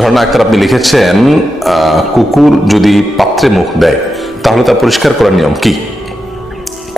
ঝর্ণা আক্তার আপনি লিখেছেন কুকুর যদি পাত্রে মুখ দেয়, তাহলে তা পরিষ্কার করার নিয়ম কি?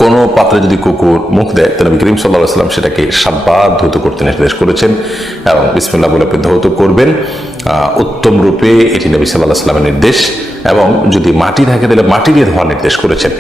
কোনো পাত্রে যদি কুকুর মুখ দেয় তাহলে করিম সাল্লাহ সাল্লাম সেটাকে সাতবার ধৌত করতে নির্দেশ করেছেন এবং বিসমিল্লাহ বলে আপনি ধৌত করবেন। উত্তম রূপে এটি নবী সাল্লাহ সাল্লামের নির্দেশ এবং যদি মাটি থাকে, তাহলে মাটি দিয়ে ধোয়ার নির্দেশ করেছেন।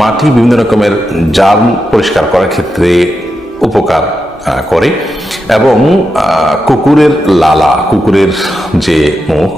মাটি বিভিন্ন রকমের জার্ম পরিষ্কার করার ক্ষেত্রে উপকার করে এবং কুকুরের লালা কুকুরের যে মুখ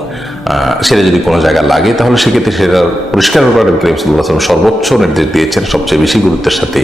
সেটা যদি কোনো জায়গায় লাগে, তাহলে সেক্ষেত্রে সেটা পরিষ্কার নবী করিম সাল্লাল্লাহু সর্বোচ্চ নির্দেশ দিয়েছেন, সবচেয়ে বেশি গুরুত্বের সাথে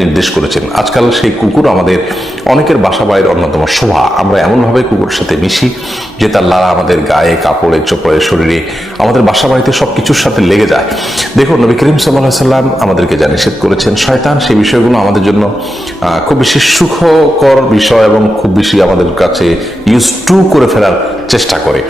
নির্দেশ করেছেন। আজকাল সেই কুকুর আমাদের অনেকের বাসা বাইরের অন্যতম শোভা। আমরা এমনভাবে কুকুরের সাথে মিশি যে তার লারা আমাদের গায়ে, কাপড়ে, চোপড়ে, শরীরে, আমাদের বাসা বাড়িতে সব কিছুর সাথে লেগে যায়। দেখুন, নবী করিম সাল্লাহ সাল্লাম আমাদেরকে যা নিষেধ করেছেন, শয়তান সেই বিষয়গুলো আমাদের জন্য খুব বেশি সুখকর বিষয় এবং খুব বেশি আমাদের কাছে ইউজ টু করে ফেলার চেষ্টা করে।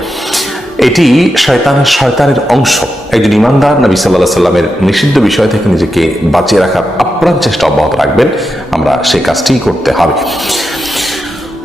এটি শয়তানের শয়তানের অংশ। একজন ইমানদার নবী সাল্লাহ সাল্লামের নিষিদ্ধ বিষয় থেকে নিজেকে বাঁচিয়ে রাখার আপ্রাণ চেষ্টা অব্যাহত রাখবেন। আমরা সেই কাজটিই করতে হবে।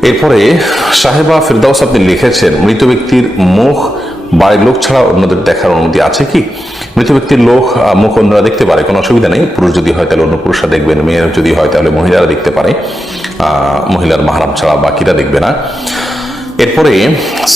এরপরে সাহেবা ফিরদাউস আপনি লিখেছেন, মৃত ব্যক্তির মুখ, বাড়ির লোক ছাড়া অন্যদের দেখার অনুমতি আছে কি? মৃত ব্যক্তির লোক মুখ অন্যরা দেখতে পারে, কোনো অসুবিধা নেই। পুরুষ যদি হয় তাহলে অন্য পুরুষরা দেখবেন, মেয়ের যদি হয় তাহলে মহিলারা দেখতে পারে। মহিলার মাহারাম ছাড়া বাকিরা দেখবে না। এরপরে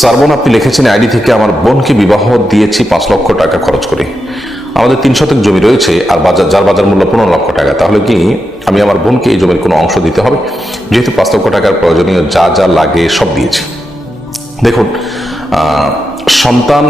সারবন আপনি লিখেছেন, আইডি থেকে আমার বোনকে বিবাহ দিয়েছি পাঁচ লক্ষ টাকা খরচ করে। আমাদের তিন শতক জমি রয়েছে আর বাজার, যার বাজার মূল্য পনেরো লক্ষ টাকা। তাহলে কি আমি আমার বোনকে এই জমির কোনো অংশ দিতে হবে? যেহেতু পাঁচ লক্ষ টাকার প্রয়োজনীয় যা যা লাগে সব দিয়েছি। দেখুন সন্তান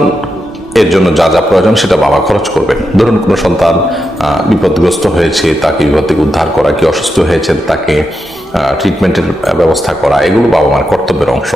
এর জন্য যা যা প্রয়োজন সেটা বাবা খরচ করবেন। ধরুন কোনো সন্তান বিপদগ্রস্ত হয়েছে, তাকে বিপদ থেকে উদ্ধার করা, কি অসুস্থ হয়েছেন, তাকে ট্রিটমেন্টের ব্যবস্থা করা, এগুলো বাবা মার কর্তব্যের অংশ।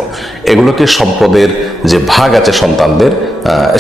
এগুলোকে সম্পদের যে ভাগ আছে সন্তানদের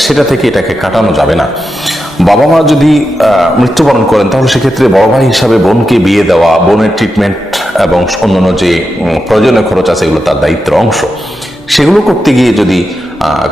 সেটা থেকে এটাকে কাটানো যাবে না। বাবা মা যদি মৃত্যুবরণ করেন, তাহলে সেক্ষেত্রে বড় ভাই হিসাবে বোনকে বিয়ে দেওয়া, বোনের ট্রিটমেন্ট এবং অন্যান্য যে প্রয়োজনীয় খরচ আছে, এগুলো তার দায়িত্বের অংশ। সেগুলো করতে গিয়ে যদি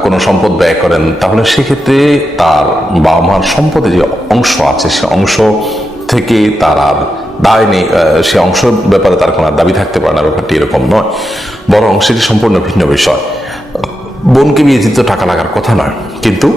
কোনো সম্পদ ব্যয় করেন, তাহলে সেক্ষেত্রে তার বাবা মার সম্পদে যে অংশ আছে, সে অংশ থেকে তার আর দায় নেই সে অংশ ব্যাপারে তার কোনো দাবি থাকতে পারে না, ব্যাপারটি এরকম নয়। বরং সেটি সম্পূর্ণ ভিন্ন বিষয়। বোনকে বিয়ে দিতে টাকা লাগার কথা নয়, কিন্তু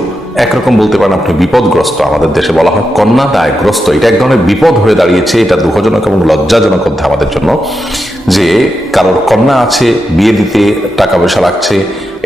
একরকম বলতে পারেন আপনি বিপদগ্রস্ত, আমাদের দেশে বলা হয় কন্যা দায়গ্রস্ত এটা এক ধরনের বিপদ হয়ে দাঁড়িয়েছে, এটা দুঃখজনক এবং লজ্জাজনক অধ্যায় আমাদের জন্য যে কারোর কন্যা আছে, বিয়ে দিতে টাকা পয়সা লাগছে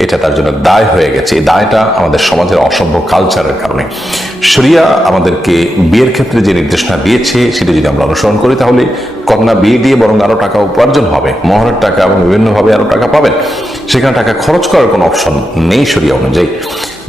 এটা তার জন্য দায় হয়ে গেছে। এই দায়টা আমাদের সমাজের অসভ্য কালচারের কারণে। শরিয়া আমাদেরকে বিয়ের ক্ষেত্রে যে নির্দেশনা দিয়েছে, সেটা যদি আমরা অনুসরণ করি, তাহলে কন্যা বিয়ে দিয়ে বরং আরও টাকা উপার্জন হবে। মহরের টাকা এবং বিভিন্নভাবে আরও টাকা পাবেন। সেখানে টাকা খরচ করার কোনো অপশন নেই শরিয়া অনুযায়ী।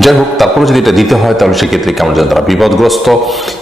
যাই হোক তারপরে যদি এটা দিতে হয়, তাহলে সেক্ষেত্রে কেমন যেন তারা বিপদগ্রস্ত।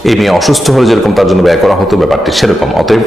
এই মেয়ে অসুস্থ হলে যেরকম তার জন্য ব্যয় করা হতো, ব্যাপারটি সেরকম। অতএব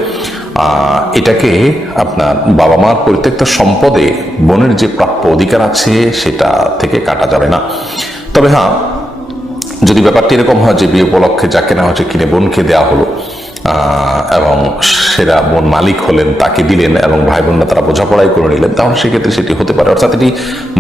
এটাকে আপনার বাবা মার পরিত্যক্ত সম্পদে বোনের যে প্রাপ্য অধিকার আছে সেটা থেকে কাটা যাবে না। তবে হ্যাঁ যদি ব্যাপারটি এরকম হয় যে বিয়ে উপলক্ষে যা কেনা হচ্ছে কিনে বোনকে দেওয়া হলো এবং সেরা বোন মালিক হলেন, তাকে দিলেন এবং ভাই বোনরা তারা বোঝাপড়াই করে নিলেন, তাহলে সেক্ষেত্রে সেটি হতে পারে। অর্থাৎ এটি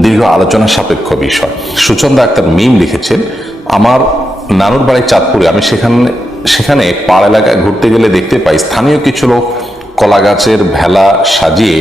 দীর্ঘ আলোচনা সাপেক্ষ বিষয়। সুচন্দা আক্তার মিম লিখেছেন, আমার নানুর বাড়ি চাঁদপুরে, আমি সেখানে সেখানে পাড় এলাকায় ঘুরতে গেলে দেখতে পাই স্থানীয় কিছু লোক কলা গাছের ভেলা সাজিয়ে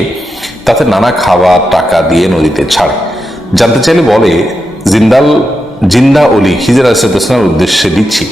তাতে নানা খাবার টাকা দিয়ে নদীতে ছাড়ে। জানতে চাইলে বলে, জিন্দাল, জিন্দা অলি হিজর আসাদের উদ্দেশ্যে দিচ্ছি।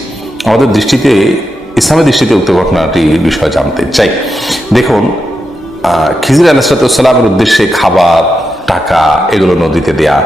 আমাদের দৃষ্টিতে, ইসলামের দৃষ্টিতে উক্ত ঘটনাটি বিষয় জানতে চাই। দেখুন খিজির আলাহিসাল্লামের উদ্দেশ্যে খাবার, টাকা, এগুলো নদীতে দেয়া,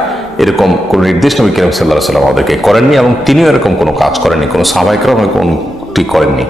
এরকম কোনো নির্দেশ নবী করিম সাল্লাহ সাল্লাম আমাদেরকে করেননি এবং তিনিও এরকম কোনো কাজ করেননি, কোনো সাহাবাহিকরাও কোনটি করেননি।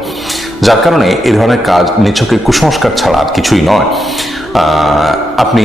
যার কারণে এই ধরনের কাজ নিছকে কুসংস্কার ছাড়া আর কিছুই নয়। আপনি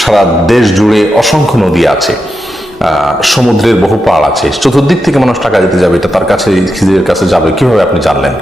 সারা দেশ জুড়ে অসংখ্য নদী আছে সমুদ্রের বহু পাড় আছে, চতুর্দিক থেকে মানুষ টাকা দিতে যাবে, এটা তার কাছে খিজিরের কাছে যাবে, কীভাবে আপনি জানলেন?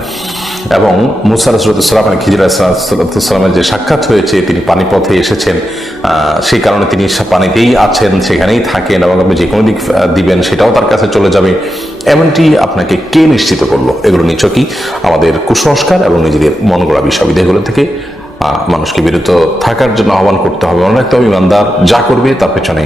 এবং মুসা রাসুলাম মানে খিজির সালামের যে সাক্ষাৎ হয়েছে, তিনি পানিপথে এসেছেন সেই কারণে তিনি পানিতেই আছেন, সেখানেই থাকেন, এবং আপনি যে কোনো দিক দিবেন, সেটাও তার কাছে চলে যাবে। এমনটি আপনাকে কে নিশ্চিত করল? এগুলো নিছকই আমাদের কুসংস্কার এবং নিজেদের মন গড়া বিষয়বিধাগুলো থেকে মানুষকে বিরত থাকার জন্য আহ্বান করতে হবে। মনে রাখতে হবে ইমানদার যা করবে তার পেছনে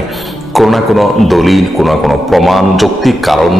কোনো না কোনো দলিল, কোনো না কোনো প্রমাণ, যৌক্তিক কারণ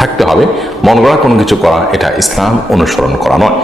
থাকতে হবে। মন গড়া কোনো কিছু করা, এটা ইসলাম অনুসরণ করা নয়।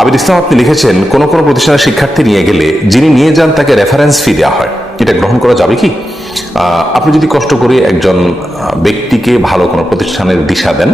আবির ইসলাম আপনি লিখেছেন, কোনো কোনো প্রতিষ্ঠানের শিক্ষার্থী নিয়ে গেলে যিনি নিয়ে যান তাকে রেফারেন্স ফি দেওয়া হয়। এটা গ্রহণ করা যাবে কি? আপনি যদি কষ্ট করে একজন ব্যক্তিকে ভালো কোনো প্রতিষ্ঠানের দিশা দেন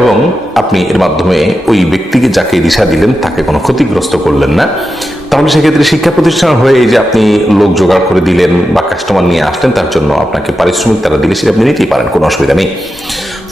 এবং আপনি এর মাধ্যমে ওই ব্যক্তিকে যাকে দিশা দিলেন তাকে কোনো ক্ষতিগ্রস্ত করলেন না। তাহলে সেক্ষেত্রে শিক্ষা প্রতিষ্ঠান হয়ে যে আপনি লোক জোগাড় করে দিলেন বা কাস্টমার নিয়ে আসলেন, তার জন্য আপনাকে পারিশ্রমিক তারা দিলে সেটা আপনি নিতেই পারেন, কোনো অসুবিধা নেই।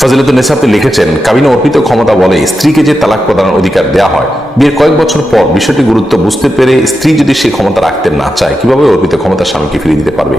ফজিলতুল আপনি লিখেছেন, কাবিনে অর্পিত ক্ষমতা বলে স্ত্রীকে যে তালাক প্রদানের অধিকার দেওয়া হয়, বিয়ের কয়েক বছর পর বিষয়টি গুরুত্ব বুঝতে পেরে স্ত্রী যদি সেই ক্ষমতা রাখতে না চায়, কীভাবে অর্পিত ক্ষমতা স্বামীকে ফিরিয়ে দিতে পারবে?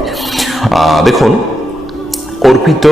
দেখুন, অর্পিত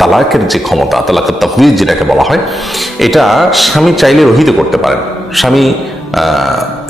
তালাকের যে ক্ষমতা তালাকের তফবিজ যেটাকে বলা হয়, এটা স্বামী চাইলে রহিত করতে পারেন। স্বামী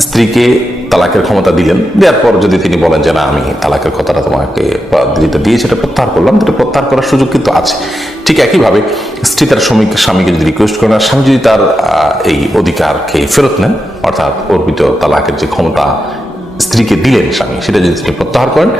স্ত্রীকে তালাকের ক্ষমতা দিলেন, দেওয়ার পর যদি তিনি বলেন যে, না, আমি তালাকের কথাটা তোমাকে যেটা দিয়েছে সেটা প্রত্যাহার করলাম সেটা প্রত্যাহার করার সুযোগ কিন্তু আছে। ঠিক একইভাবে স্ত্রী তার স্বামীকে স্বামীকে যদি রিকোয়েস্ট করেন, আর স্বামী যদি তার এই অধিকারকে ফেরত নেন, অর্থাৎ অর্পিত তালাকের যে ক্ষমতা স্ত্রীকে দিলেন স্বামী, সেটা যদি তিনি প্রত্যাহার করেন,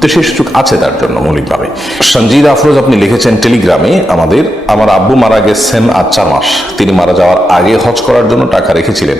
তো সেই সুযোগ আছে তার জন্য মৌলিকভাবে। সঞ্জিদ আফরোজ, আপনি লিখেছেন টেলিগ্রামে আমাদের, আমার আব্বু মারা গেছেন আজ চার মাস। তিনি মারা যাওয়ার আগে হজ করার জন্য টাকা রেখেছিলেন।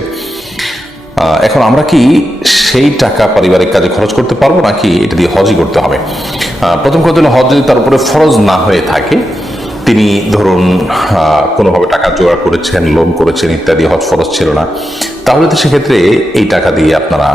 এখন আমরা কি সেই টাকা পারিবারিক কাজে খরচ করতে পারব, নাকি এটা দিয়ে হজই করতে হবে? প্রথম কথা হজ যদি তার উপরে ফরজ না হয়ে থাকে, তিনি ধরুন কোনোভাবে টাকা জোগাড় করেছেন, লোন করেছেন ইত্যাদি, হজ ফরজ ছিল না, তাহলে তো সেক্ষেত্রে এই টাকা দিয়ে আপনারা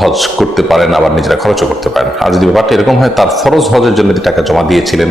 হজ করতে পারেন, আবার নিজেরা খরচও করতে পারেন। আর যদি ব্যাপারটা এরকম হয়, তার ফরজ হজের জন্য টাকা জমা দিয়েছিলেন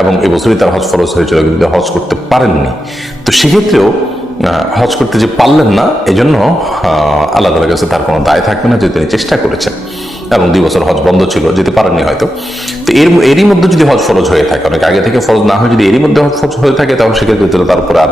এবং এবছরই তার হজ ফরজ হয়েছিল, কিন্তু হজ করতে পারেননি। তো সেক্ষেত্রেও হজ করতে যে পারলেন না এই জন্য আল্লাহ তালার কাছে তার কোনো দায় থাকবে না যে তিনি চেষ্টা করেছেন। এবং দুই বছর হজ বন্ধ ছিল, যেতে পারেননি হয়তো। তো এর, এরই মধ্যে যদি হজ ফরজ হয়ে থাকে, অনেক আগে থেকে ফরজ না হয়ে যদি এরই মধ্যে হজ ফরজ হয়ে থাকে, তাহলে সেক্ষেত্রে তো তার উপর আর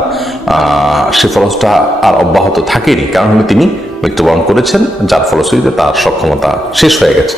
সে ফরজটা আর অব্যাহত থাকেনি। কারণ হলো তিনি মৃত্যুবরণ করেছেন, যার ফলশ্রুতিতে তার সক্ষমতা শেষ হয়ে গেছে।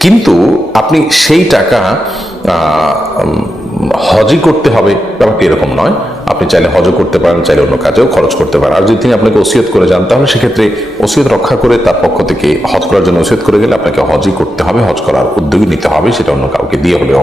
কিন্তু আপনি সেই টাকা হজই করতে হবে, ব্যাপারটি এরকম নয়। আপনি চাইলে হজও করতে পারেন, চাইলে অন্য কাজেও খরচ করতে পারেন। আর যদি তিনি আপনাকে ওসিয়ত করে যান, তাহলে সেক্ষেত্রে ওসিয়ত রক্ষা করে তার পক্ষ থেকে হজ করার জন্য ওসিয়ত করে গেলে আপনাকে হজই করতে হবে, হজ করার উদ্যোগী নিতে হবে, সেটা অন্য কাউকে দিয়ে হলেও।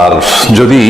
আর যদি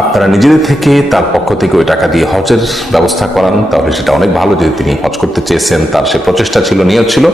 আপনারা নিজেদের থেকে তার পক্ষ থেকে ওই টাকা দিয়ে হজের ব্যবস্থা করান, তাহলে সেটা অনেক ভালো যদি তিনি হজ করতে চেয়েছেন, তার সে প্রচেষ্টা ছিল, নিয়ত ছিল,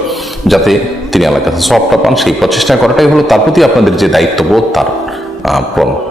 যাতে তিনি আল্লাহ কাছে সবটা পান, সেই প্রচেষ্টা করাটাই হলো তার প্রতি আপনাদের যে দায়িত্ববোধ, তার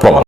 প্রমাণ।